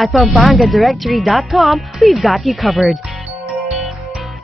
At PampangaDirectory.com, we've got you covered.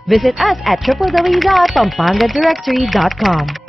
Visit us at www.pampangadirectory.com.